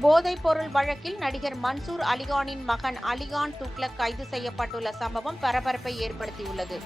போதைப் பொருள் வழக்கில் நடிகர் மன்சூர் அலிகானின் மகன் அலிகான் துக்லக் கைது செய்யப்பட்டுள்ள சம்பவம் பரபரப்பை ஏற்படுத்தியுள்ளது.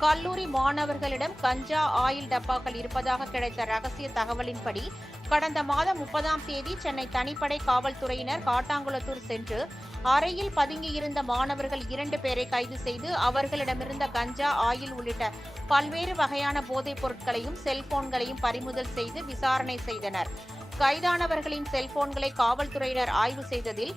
கல்லூரி மாணவர்களிடம் கஞ்சா ஆயில் டப்பாக்கள் இருப்பதாக கிடைத்த ரகசிய தகவலின்படி கடந்த மாதம் முப்பதாம் தேதி சென்னை தனிப்படை காவல்துறையினர் காட்டாங்குளத்தூர் சென்று அறையில் பதுங்கியிருந்த மாணவர்கள் இரண்டு பேரை கைது செய்து அவர்களிடமிருந்த கஞ்சா ஆயில் உள்ளிட்ட பல்வேறு வகையான போதைப் பொருட்களையும் செல்போன்களையும் பறிமுதல் செய்து விசாரணை செய்தனர். கைதானவர்களின் செல்போன்களை காவல்துறையினர் ஆய்வு செய்ததில்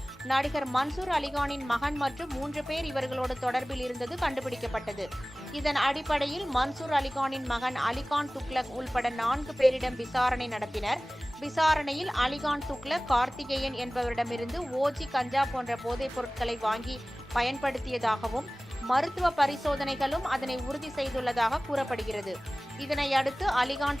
நடிகர் மன்சூர் அலிகானின் மகன் மற்றும் மூன்று பேர் இவர்களோடு தொடர்பில் இருந்தது கண்டுபிடிக்கப்பட்டது. இதன் அடிப்படையில் மன்சூர் அலிகானின் மகன் அலிகான் துக்லக் உள்பட நான்கு பேரிடம் விசாரணை நடத்தினர். விசாரணையில் அலிகான் துக்லக் கார்த்திகேயன் என்பவரிடமிருந்து ஓஜி கஞ்சா போன்ற போதைப் பொருட்களை வாங்கி பயன்படுத்தியதாகவும் மருத்துவ பரிசோதனைகளும் அதனை உறுதி செய்துள்ளதாக கூறப்படுகிறது. இதனை அடுத்து அலிகான்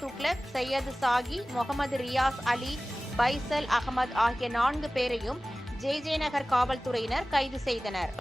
துக்ளக் சையது சாகி முகமது ரியாஸ் அலி பைசல் அகமது ஆகிய நான்கு பேரையும் ஜே ஜே நகர் காவல்துறையினர் கைது செய்தனர்.